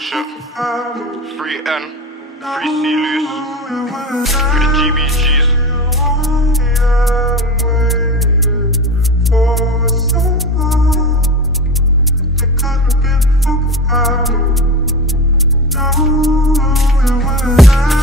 shit. Free N, free C loose, free the GBGs.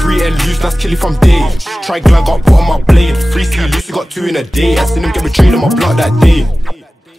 Free and loose, that's killing from day. Try glide, got put on my blade. Free C loose, you got two in a day. I seen him get betrayed on my block that day.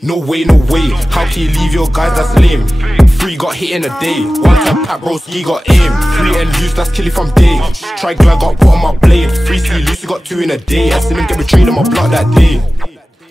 No way, no way. How can you leave your guys? That's lame. Three got hit in a day. One time Pat Broski got aim. Three and loose, that's killing from day. Try glide, got put on my blade. Three C loose, got two in a day. I seen him get betrayed on my block that day.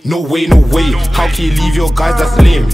No way, no way. How can you leave your guys? That's lame.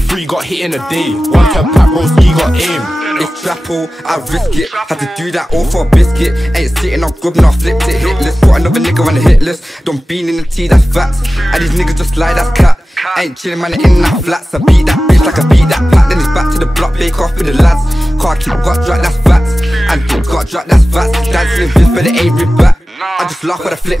Three got hit in a day. One time Pat Broski got aim. It's Trappo, I risk it. Had to do that all for a biscuit. Ain't sitting on grub, now flipped it. Hit list, put another nigga on the hit list. Don't bean in the tea, that's facts. And these niggas just lie, that's cat. Ain't chillin', man, in that flats. I beat that bitch like I beat that pack. Then it's back to the block, bake off with the lads. Car keep got drop, that's facts. And dick got drop, that's facts. Dancing in but it ain't rip back. I just laugh when I flip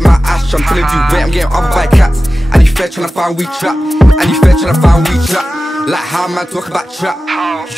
my ash. I'm telling you, wait, I'm getting up by cats. And you fair tryna find we trap. And you fair tryna find we trap. Like how man talk about trap.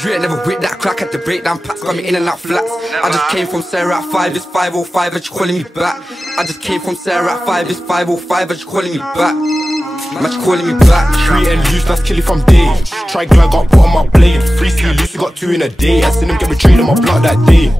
You ain't never with that crack at the breakdown packs. Got me in and out flats. I just came from Sarah at 5, it's 505, and you calling me back. I just came from Sarah at 5, it's 505, and you calling me back. You calling me back. Free and loose, that's killing from day. Try glide, got put on my blade. Free C loose, got two in a day. I seen him get betrayed on my block that day.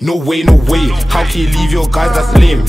No way, no way. How can you leave your guys? That's lame.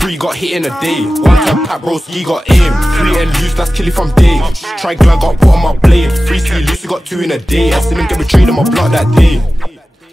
Three got hit in a day. One time Pat Broski got aim. Free and loose, that's killing from day. Try glide, got put on my blade. Free C loose, got two in a day. I seen him get betrayed on my block that day.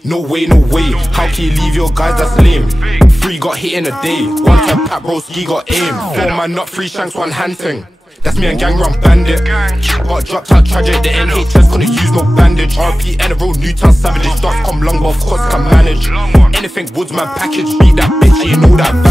No way, no way. How can you leave your guys? That's lame. Three got hit in a day. One time Pat Broski got aim. Four man, not three shanks, one hand thing. That's me and gang run bandit. Got dropped out tragic. The NHS couldn't use no bandage. RP and a real Newtown savages. Dots come long, but of course can manage. Anything woodsman package. Beat that bitch, you know that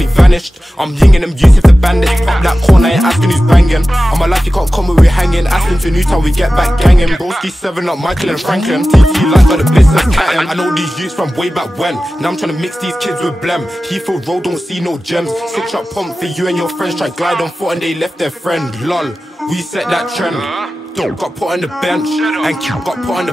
and he vanished. I'm yinging them youths if the bandits pop that corner. Ain't asking who's banging. On my life, you can't come where we're hanging. Asking to Newtown, we get back ganging. Broski 7 up, Michael and Franklin. TT like got the business catting. I know these youths from way back when. Now I'm trying to mix these kids with blem. Heathrow Road don't see no gems. Six up pump for you and your friends. Try glide on foot and they left their friend. Lol, we set that trend. Got put on the bench and got put on the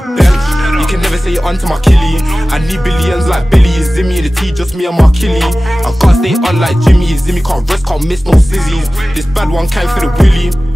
bench. You can never say it onto my killie. I need billions like Billy, Zimmy, the T, just me and my killie. I can't stay on like Jimmy, Zimmy can't rest, can't miss no sizzies. This bad one can't for the willy.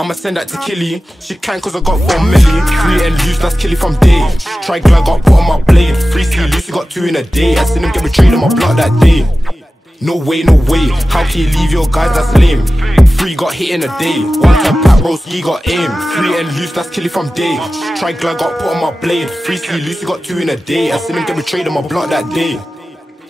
I'ma send that to Killy. She can cause I got 4 milli. Free and loose, that's Killy from day. Try glide, got put on my blade. Free C loose, got two in a day. I seen him get betrayed on my blood that day. No way, no way. How can you leave your guys? That's lame. Three got hit in a day. One time Pat Broski got aim. Free and loose, that's Killy from day. Try glide, got put on my blade. Free C loose, you got two in a day. I seen him get betrayed on my block that day.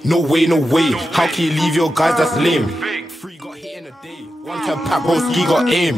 No way, no way. How can you leave your guys? That's lame. Three got hit in a day. One time Pat Broski got aim.